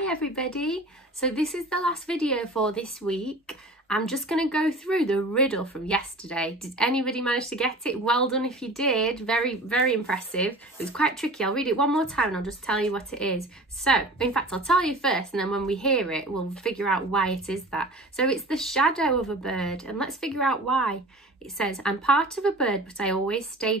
Hi everybody! So this is the last video for this week. I'm just going to go through the riddle from yesterday. Did anybody manage to get it? Well done if you did. Very, very impressive. It was quite tricky. I'll read it one more time and I'll just tell you what it is. So, in fact, I'll tell you first and then when we hear it, we'll figure out why it is that. So it's the shadow of a bird and let's figure out why. It says, I'm part of a bird but I always stay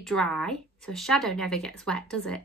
dry. So a shadow never gets wet, does it?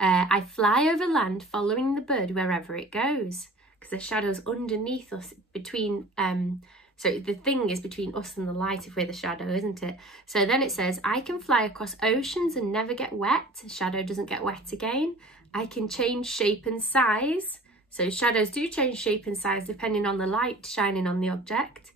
Uh, I fly over land following the bird wherever it goes because the shadow's underneath us between um so the thing is between us and the light if we're the shadow, isn't it? So then it says, I can fly across oceans and never get wet. Shadow doesn't get wet again. I can change shape and size. So shadows do change shape and size depending on the light shining on the object.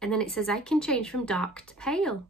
And then it says, I can change from dark to pale.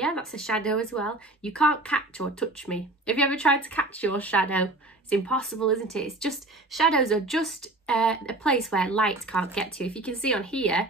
Yeah, that's a shadow as well. You can't catch or touch me. Have you ever tried to catch your shadow? It's impossible, isn't it? It's just, shadows are just uh, a place where light can't get to. If you can see on here,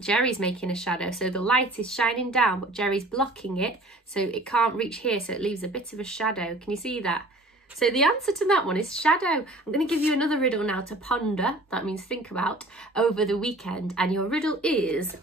Jerry's making a shadow. So the light is shining down, but Jerry's blocking it. So it can't reach here. So it leaves a bit of a shadow. Can you see that? So the answer to that one is shadow. I'm going to give you another riddle now to ponder. That means think about over the weekend. And your riddle is...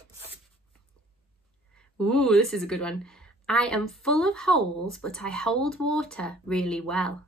Ooh, this is a good one. I am full of holes, but I hold water really well.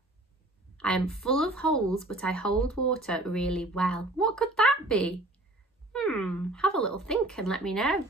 I am full of holes, but I hold water really well. What could that be? Hmm, have a little think and let me know.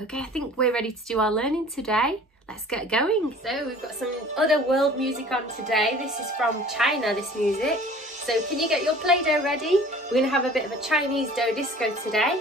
Okay, I think we're ready to do our learning today. Let's get going. So we've got some other world music on today. This is from China, this music. So can you get your Play-Doh ready? We're to have a bit of a Chinese dough disco today.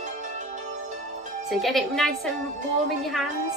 So get it nice and warm in your hands.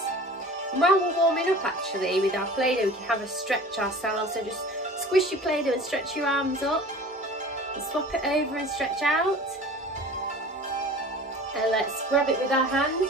While we're warming up actually with our Play-Doh, we can have a stretch ourselves. So just squish your Play-Doh and stretch your arms up. And swap it over and stretch out. And let's grab it with our hand.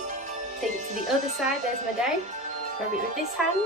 Take it to the other side, there's my dough. Grab it with this hand.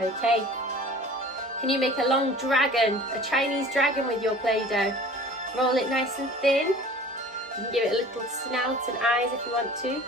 Okay. Can you make a long dragon, a Chinese dragon with your Play-Doh? Roll it nice and thin. You can give it a little snout and eyes if you want to.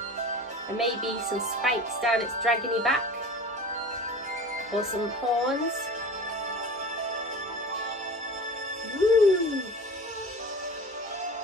And maybe some spikes down its dragony back. Or some horns.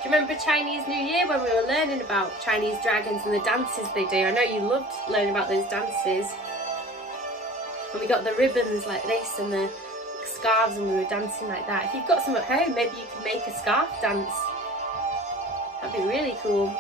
Do you remember Chinese New Year when we were learning about Chinese dragons and the dances they do? I know you loved learning about those dances. And we got the ribbons like this and the scarves and we were dancing like that. If you've got some at home, maybe you can make a scarf dance. That'd be really cool.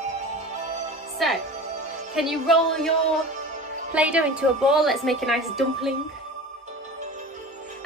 So, can you roll your Play-Doh into a ball? Let's make a nice dumpling.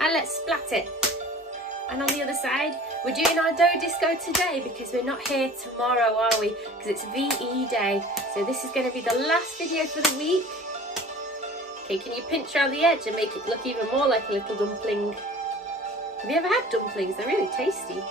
And let's splat it. And on the other side, we're doing our dough disco today because we're not here tomorrow, are we? Because it's VE Day. So this is going to be the last video for the week. Okay, can you pinch around the edge and make it look even more like a little dumpling? Have you ever had dumplings? They're really tasty.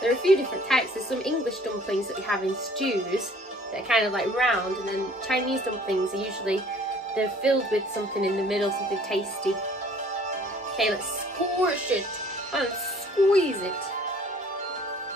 There are a few different types. There's some English dumplings that we have in stews that are kind of like round and then Chinese dumplings are usually, they're filled with something in the middle, something tasty. Okay, let's squish it and squeeze it.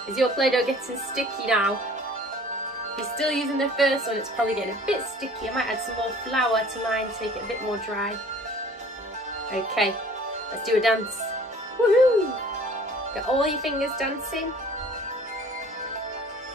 Is your Play-Doh getting sticky now? You're still using the first one, it's probably getting a bit sticky. I might add some more flour to mine to make it a bit more dry. Okay, let's do a dance. Woohoo! Get all your fingers dancing.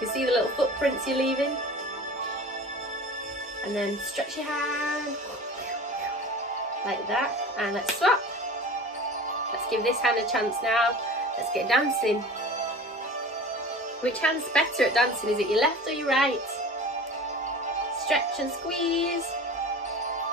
You see the little footprints you're leaving. And then stretch your hand. Like that. And let's swap. Let's give this hand a chance now. Let's get dancing. Which hand's better at dancing? Is it your left or your right? Stretch and squeeze.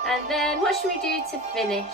And then what should we do to finish?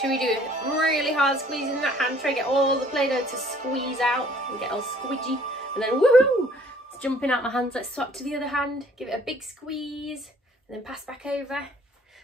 Should we do a really hard squeeze in that hand, try to get all the Play-Doh to squeeze out and get all squidgy. And then woohoo! It's jumping out my hands. Let's swap to the other hand, give it a big squeeze, then pass back over.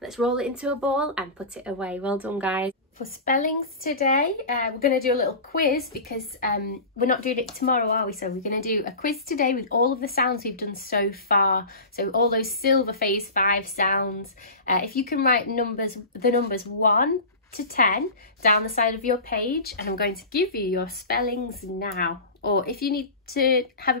Let's roll it into a ball and put it away. Well done, guys. For spellings today, uh, we're going to do a little quiz because um, we're not doing it tomorrow, are we? So we're going to do a quiz today with all of the sounds we've done so far. So all those silver phase five sounds. Uh, if you can write numbers, the numbers one to 10 down the side of your page and I'm going to give you your spellings now. Or if you need to have a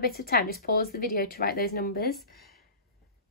bit of time, just pause the video to write those numbers.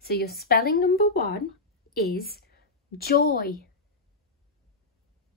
So your spelling number one is joy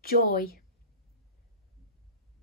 joy.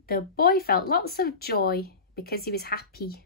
The boy felt lots of joy because he was happy.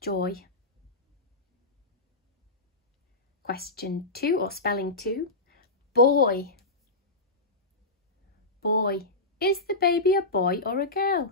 Joy. Question two or spelling two. Boy. Boy. Is the baby a boy or a girl?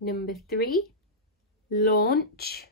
Number three, launch.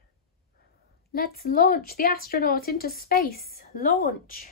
Let's launch the astronaut into space. Launch.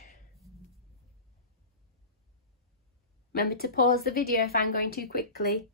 Remember to pause the video if I'm going too quickly.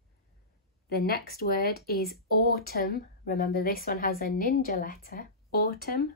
The next word is autumn. Remember this one has a ninja letter. Autumn.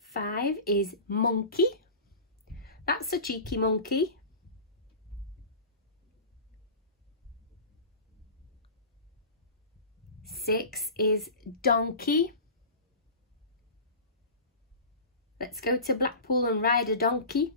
Five is monkey. That's a cheeky monkey. Six is donkey. Let's go to Blackpool and ride a donkey.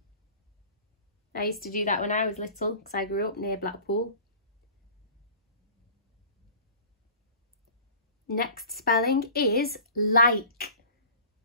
I used to do that when I was little because I grew up near Blackpool. Next spelling is like.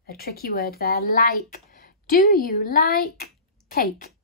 A tricky word there, like. Do you like cake?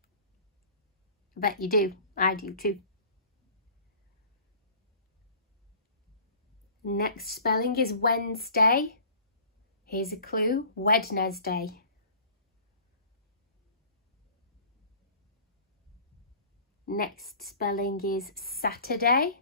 I bet you do. I do too. Next spelling is Wednesday. Here's a clue, Wednesday. Next spelling is Saturday.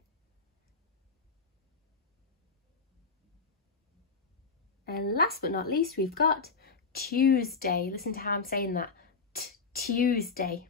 And last but not least, we've got Tuesday. Listen to how I'm saying that. T Tuesday.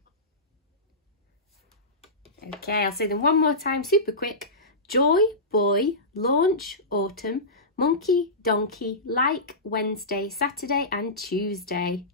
Okay, I'll say them one more time, super quick. Joy, boy, launch, autumn, monkey, donkey, like, Wednesday, Saturday and Tuesday.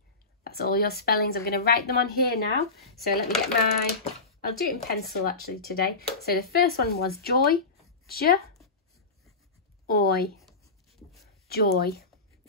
That's all your spellings. I'm going to write them on here now. So let me get my, I'll do it in pencil actually today. So the first one was joy, j, oi joy.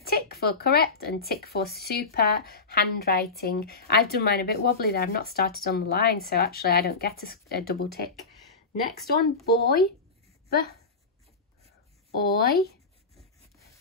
Tick for correct and tick for super handwriting. I've done mine a bit wobbly there. I've not started on the line, so actually I don't get a, a double tick. Next one, boy, b, oi,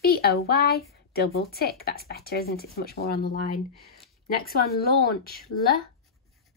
b-o-y, double tick. That's better, isn't it? It's much more on the line. Next one, launch, l,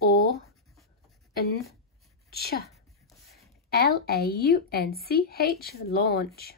or, n, ch. L-A-U-N-C-H, launch.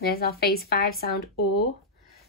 There's our phase five sound, or.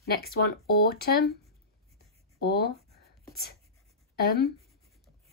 Next one, autumn, or, t, um,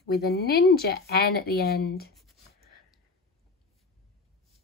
with a ninja N at the end.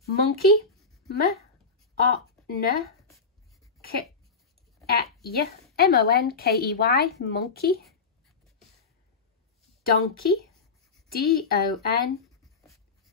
Monkey, m, o, n, k, e, y, m, o, n, k, e, y, monkey. Donkey, d, o, n,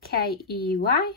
k, e, y.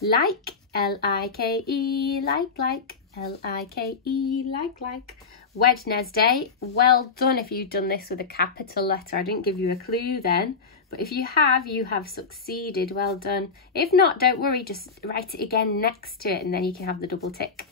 like, L-I-K-E, like, like, L-I-K-E, like, like. Wednesday, well done if you've done this with a capital letter. I didn't give you a clue then, but if you have, you have succeeded. Well done. If not, don't worry, just write it again next to it and then you can have the double tick.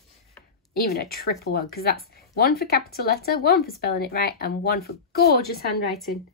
Even a triple one, because that's one for capital letter, one for spelling it right, and one for gorgeous handwriting.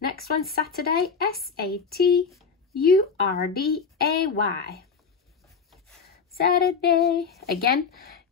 Next one, Saturday, S-A-T-U-R-D-A-Y. Saturday. Again,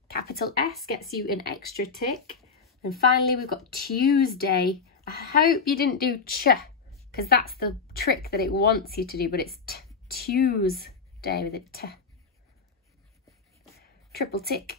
capital S gets you an extra tick. And finally, we've got Tuesday. I hope you didn't do ch, because that's the trick that it wants you to do, but it's Tuesday with a t. Triple tick.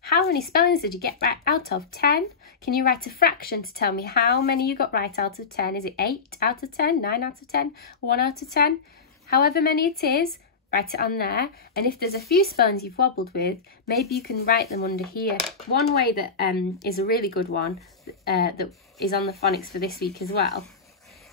How many spellings did you get right out of 10? Can you write a fraction to tell me how many you got right out of 10? Is it 8 out of 10, 9 out of 10, 1 out of 10? However many it is, write it on there. And if there's a few spellings you've wobbled with, maybe you can write them under here. One way that um, is a really good one uh, that is on the phonics for this week as well,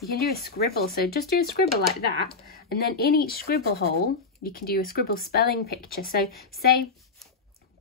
you can do a scribble. So just do a scribble like that. And then in each scribble hole, you can do a scribble spelling picture. So say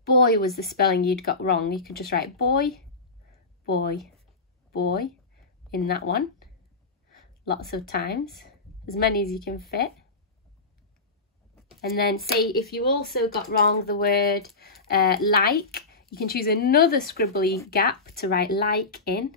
boy was the spelling you'd got wrong. You can just write boy, boy, boy in that one. Lots of times, as many as you can fit. And then say if you also got wrong the word uh, like, you can choose another scribbly gap to write like in.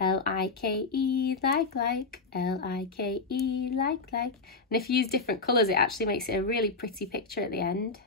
L-I-K-E, like, like, L-I-K-E, like, like. And if you use different colours, it actually makes it a really pretty picture at the end.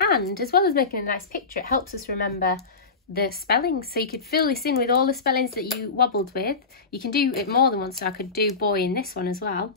And as well as making a nice picture, it helps us remember the spellings. So you could fill this in with all the spellings that you wobbled with. You can do it more than once, so I could do boy in this one as well.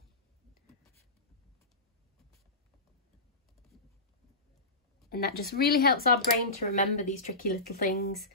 And that just really helps our brain to remember these tricky little things.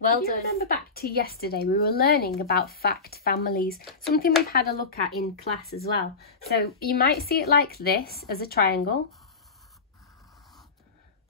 Well done. remember back to yesterday, we were learning about fact families, something we've had a look at in class as well. So you might see it like this as a triangle,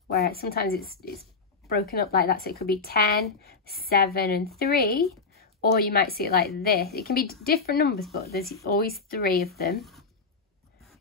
where sometimes it's, it's broken up like that. So it could be 10, 7 and 3. Or you might see it like this. It can be different numbers, but there's always three of them.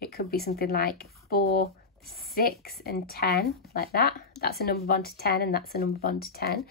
It could be something like 4, 6 and 10, like that. That's a number one to 10 and that's a number one to 10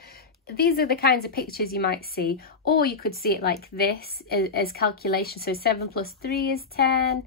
these are the kinds of pictures you might see or you could see it like this as, calculation so 7 plus 3 is 10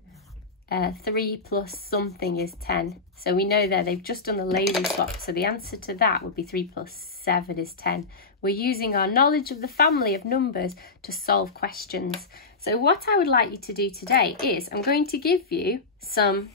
uh, 3 plus something is 10. So we know there they've just done the lazy swap. So the answer to that would be 3 plus 7 is 10. We're using our knowledge of the family of numbers to solve questions. So what I would like you to do today is I'm going to give you some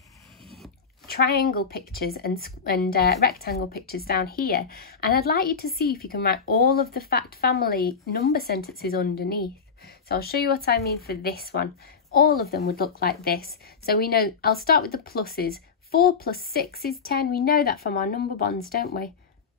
triangle pictures and, and uh, rectangle pictures down here. And I'd like you to see if you can write all of the fact family number sentences underneath. So I'll show you what I mean for this one all of them would look like this. So we know, I'll start with the pluses. 4 plus 6 is 10. We know that from our number bonds, don't we?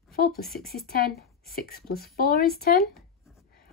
4 plus 6 is 10. 6 plus 4 is 10.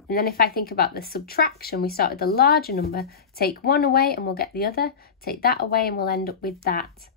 And then if I think about the subtraction, we start with the larger number. Take one away and we'll get the other. Take that away and we'll end up with that.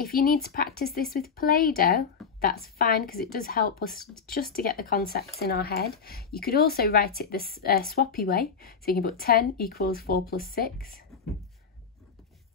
If you need to practice this with Play-Doh, that's fine because it does help us just to get the concepts in our head. You could also write it this uh, swappy way. So you can put 10 equals 4 plus 6. Or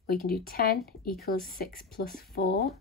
you can do 10 equals 6 plus 4.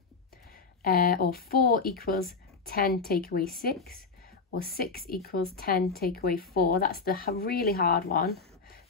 Uh, or 4 equals 10 take away 6. Or 6 equals 10 take away 4. That's the really hard one.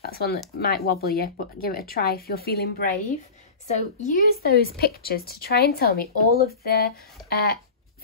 That's one that might wobble you, but give it a try if you're feeling brave. So use those pictures to try and tell me all of the uh,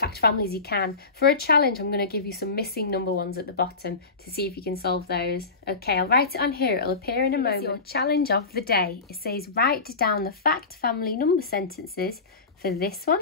fact families you can. For a challenge, I'm going to give you some missing number ones at the bottom to see if you can solve those. Okay, I'll write it on here. It'll appear in a moment. Your challenge of the day. It says write down the fact family number sentences for this one,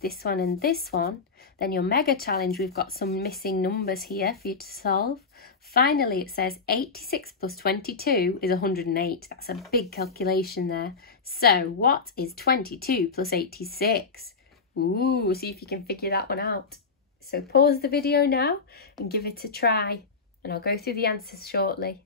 this one and this one. Then your mega challenge, we've got some missing numbers here for you to solve. Finally, it says 86 plus 22 is 108. That's a big calculation there. So what is 22 plus 86? Ooh, see if you can figure that one out. So pause the video now and give it a try. And I'll go through the answers shortly.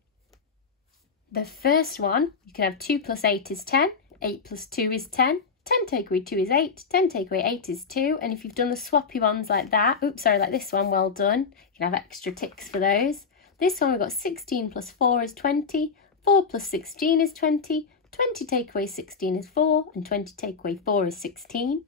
The first one, you can have 2 plus 8 is 10. 8 plus 2 is 10. 10 take away 2 is 8. 10 take away 8 is 2. And if you've done the swappy ones like that, oops, sorry, like this one, well done. You can have extra ticks for those. This one we've got 16 plus 4 is 20. 4 plus 16 is 20. 20 take away 16 is 4. And 20 take away 4 is 16.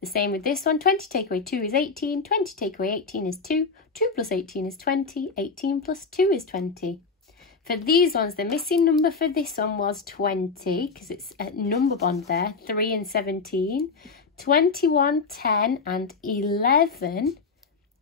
The same with this one. 20 take away 2 is 18. 20 take away 18 is 2. 2 plus 18 is 20. 18 plus 2 is 20. For these ones, the missing number for this one was 20 because it's a number bond there, 3 and 17. 21, 10 and 11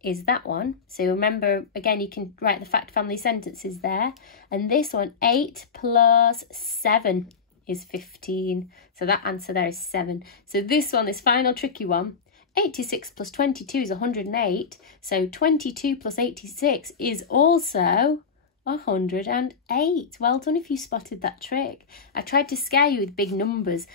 is that one. So remember, again, you can write the fact family sentences there. And this one, 8 plus 7 is 15. So that answer there is 7. So this one, this final tricky one, 86 plus 22 is 108. So 22 plus 86 is also 108. Well done if you spotted that trick. I tried to scare you with big numbers,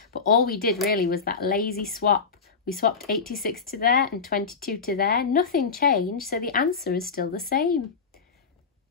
but all we did really was that lazy swap. We swapped 86 to there and 22 to there. Nothing changed, so the answer is still the same.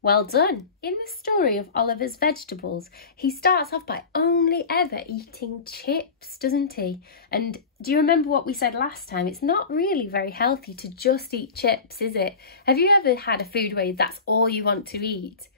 Well done! In the story of Oliver's vegetables, he starts off by only ever eating chips, doesn't he? And do you remember what we said last time? It's not really very healthy to just eat chips, is it? Have you ever had a food where that's all you want to eat?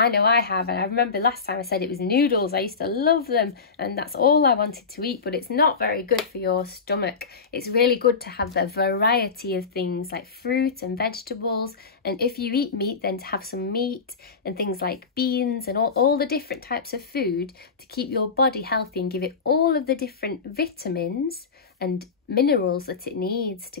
I know I have, and I remember last time I said it was noodles. I used to love them, and that's all I wanted to eat, but it's not very good for your stomach. It's really good to have the variety of things like fruit and vegetables, and if you eat meat, then to have some meat and things like beans and all, all the different types of food to keep your body healthy and give it all of the different vitamins and minerals that it needs to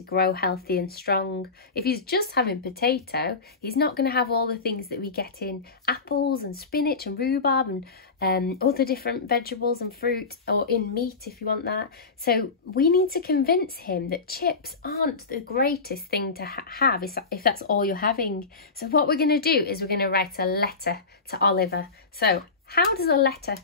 grow healthy and strong. If he's just having potato, he's not going to have all the things that we get in apples and spinach and rhubarb and um, other different vegetables and fruit or in meat if you want that. So we need to convince him that chips aren't the greatest thing to ha have if that's all you're having. So what we're going to do is we're going to write a letter to Oliver. So how does a letter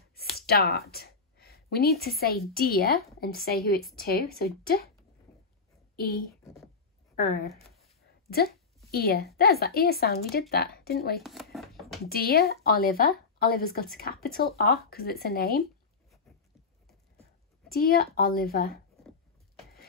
start? We need to say dear and say who it's to. So d, e, er. D, ear. There's that ear sound. We did that, didn't we? Dear Oliver. Oliver's got a capital R because it's a name. Dear Oliver.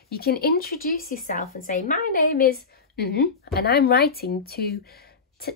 You can introduce yourself and say, my name is, mm -hmm, and I'm writing to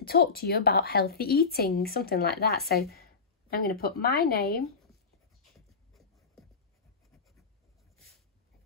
talk to you about healthy eating, something like that. So I'm going to put my name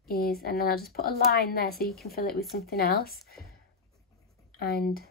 is, and then I'll just put a line there so you can fill it with something else. And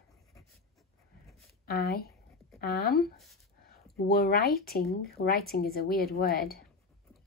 I am writing, writing is a weird word,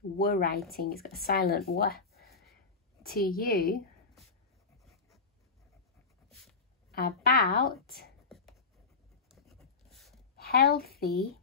were writing, it's got a silent w, to you about healthy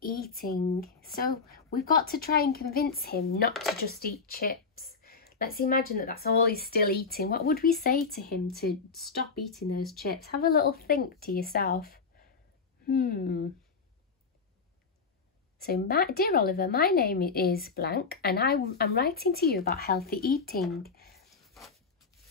eating. So we've got to try and convince him not to just eat chips. Let's imagine that that's all he's still eating. What would we say to him to stop eating those chips? Have a little think to yourself. Hmm. So, my, dear Oliver, my name is blank and I, I'm writing to you about healthy eating.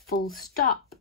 Full stop.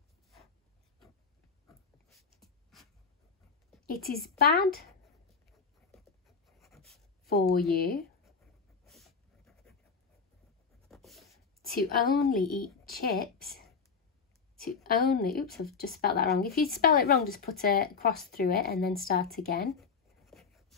It is bad for you to only eat chips, to only, oops, I've just spelled that wrong. If you spell it wrong, just put a cross through it and then start again.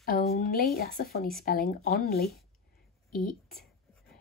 Only, that's a funny spelling, only eat.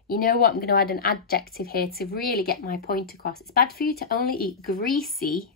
You know what, I'm going to add an adjective here to really get my point across. It's bad for you to only eat greasy,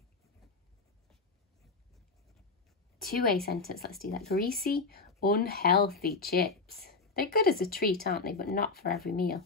two-way sentence, let's do that. Greasy, unhealthy chips. They're good as a treat, aren't they? But not for every meal.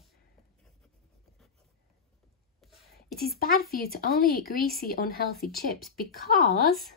It is bad for you to only eat greasy, unhealthy chips because,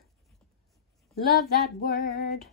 love that word,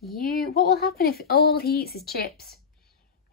you, what will happen if all he eats is chips?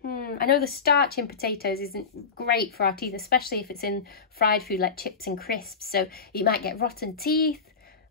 Hmm, I know the starch in potatoes isn't great for our teeth, especially if it's in fried food like chips and crisps. So he might get rotten teeth.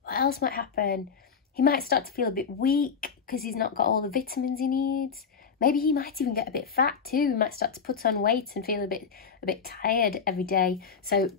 What else might happen? He might start to feel a bit weak because he's not got all the vitamins he needs. Maybe he might even get a bit fat too. He might start to put on weight and feel a bit a bit tired every day. So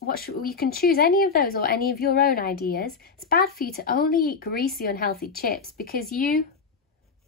what should, you can choose any of those or any of your own ideas. It's bad for you to only eat greasy, unhealthy chips because you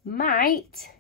might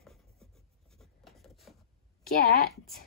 get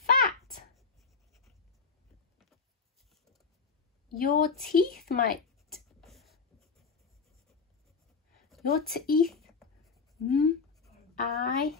fat. Your teeth might your teeth m i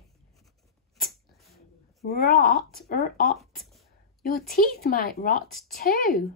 rot or ot your teeth might rot too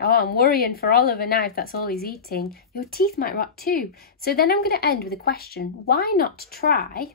Oh, I'm worrying for Oliver now if that's all he's eating. Your teeth might rot too. So then I'm going to end with a question. Why not try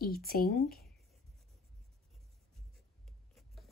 eating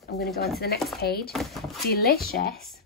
I'm going to go on to the next page. Delicious.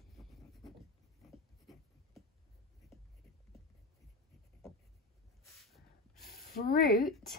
Fruit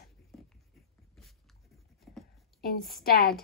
instead.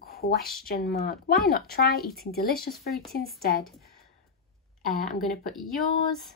Question mark. Why not try eating delicious fruit instead? Uh, I'm going to put yours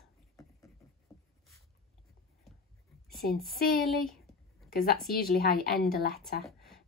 sincerely because that's usually how you end a letter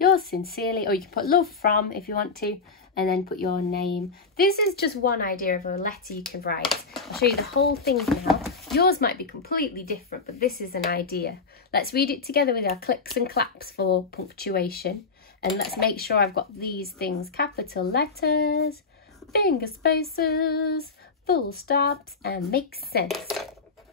yours sincerely, or you can put love from if you want to, and then put your name. This is just one idea of a letter you can write. I'll show you the whole thing now. Yours might be completely different, but this is an idea. Let's read it together with our clicks and claps for punctuation. And let's make sure I've got these things, capital letters, finger spaces, full stops, and makes sense.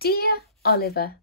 Dear Oliver,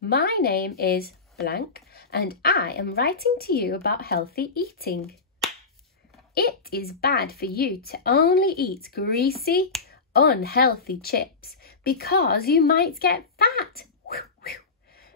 my name is blank and I am writing to you about healthy eating. It is bad for you to only eat greasy, unhealthy chips because you might get fat.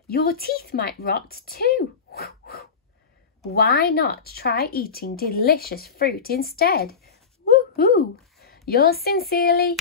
Your teeth might rot too. Why not try eating delicious fruit instead? Woohoo! Yours sincerely,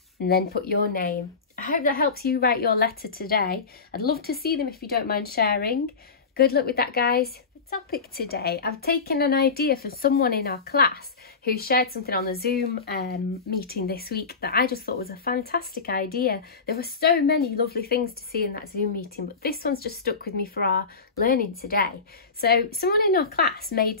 and then put your name. I hope that helps you write your letter today. I'd love to see them if you don't mind sharing. Good luck with that, guys. The topic today, I've taken an idea from someone in our class who shared something on the Zoom um, meeting this week that I just thought was a fantastic idea. There were so many lovely things to see in that Zoom meeting, but this one's just stuck with me for our learning today. So someone in our class made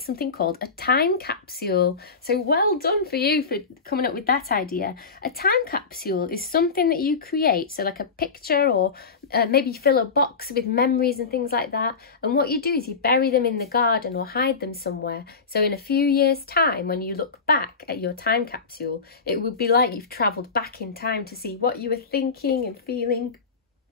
something called a time capsule. So well done for you for coming up with that idea. A time capsule is something that you create, so like a picture or uh, maybe fill a box with memories and things like that. And what you do is you bury them in the garden or hide them somewhere. So in a few years time, when you look look back at your time capsule, it would be like you've travelled back in time to see what you were thinking and feeling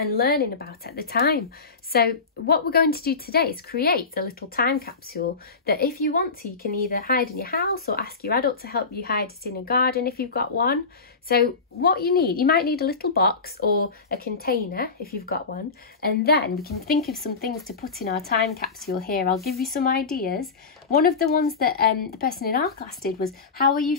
and learning about at the time. So what we're going to do today is create a little time capsule that if you want to, you can either hide in your house or ask your adult to help you hide it in a garden if you've got one. So what you need, you might need a little box or a container if you've got one. And then we can think of some things to put in our time capsule here. I'll give you some ideas. One of the ones that um, the person in our class did was, how are you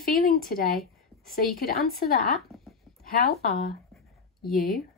feeling today? So you could answer that. How are you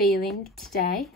feeling today?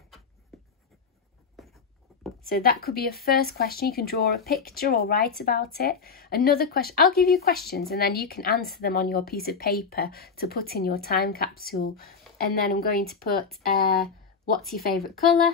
So that could be a first question. You can draw a picture or write about it. Another question, I'll give you questions and then you can answer them on your piece of paper to put in your time capsule. And then I'm going to put, uh, what's your favourite colour?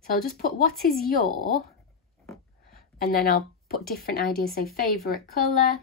So I'll just put what is your, and then I'll put different ideas. So favourite colour,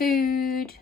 food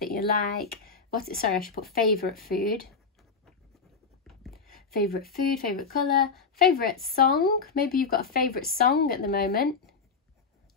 that you like. What? Sorry, I should put favourite food. Favourite food, favourite colour, favourite song. Maybe you've got a favourite song at the moment.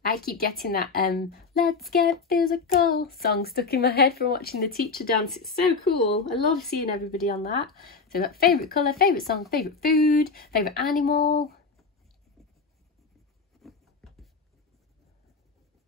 I keep getting that um let's get physical song stuck in my head from watching the teacher dance. It's so cool. I love seeing everybody on that. So got favourite colour, favourite song, favourite food, favourite animal,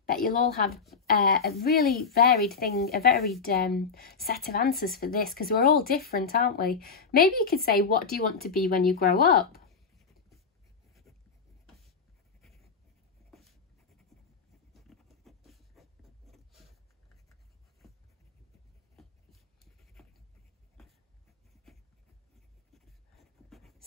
bet you'll all have uh, a really varied thing, a varied um, set of answers for this because we're all different, aren't we? Maybe you could say, what do you want to be when you grow up?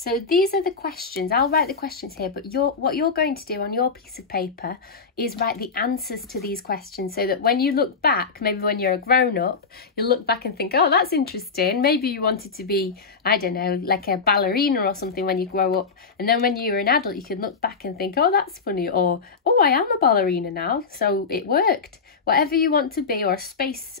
So these are the questions. I'll write the questions here, but you're, what you're going to do on your piece of paper is write the answers to these questions so that when you look back, maybe when you're a grown up, you'll look back and think, oh, that's interesting. Maybe you wanted to be, I don't know, like a ballerina or something when you grow up. And then when you're an adult, you can look back and think, oh, that's funny. Or, oh, I am a ballerina now. So it worked. Whatever you want to be or a space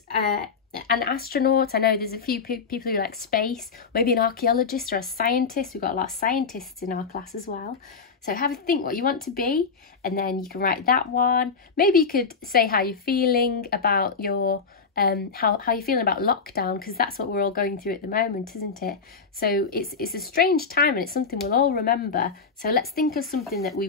uh, an astronaut. I know there's a few pe people who like space, maybe an archaeologist or a scientist. We've got a lot of scientists in our class as well. So have a think what you want to be, and then you can write that one. Maybe you could say how you're feeling about your um how how you're feeling about lockdown because that's what we're all going through at the moment, isn't it? So it's it's a strange time and it's something we'll all remember. So let's think of something that we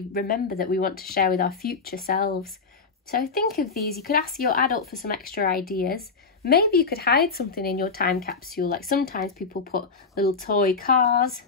remember that we want to share with our future selves. So think of these. You could ask your adult for some extra ideas. Maybe you could hide something in your time capsule. Like sometimes people put little toy cars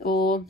or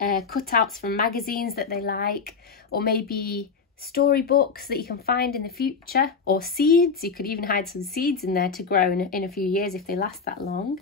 uh, cutouts from magazines that they like, or maybe storybooks that you can find in the future, or seeds. You could even hide some seeds in there to grow in, in a few years if they last that long.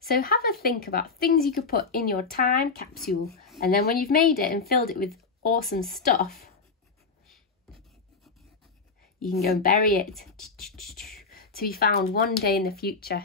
So have a think about things you could put in your time capsule. And then when you've made it and filled it with awesome stuff, you can go and bury it to be found one day in the future.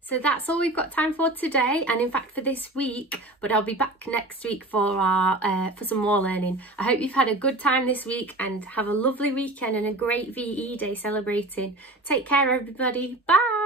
So that's all we've got time for today and in fact for this week but I'll be back next week for our uh, for some more learning. I hope you've had a good time this week and have a lovely weekend and a great VE day celebrating. Take care everybody. Bye.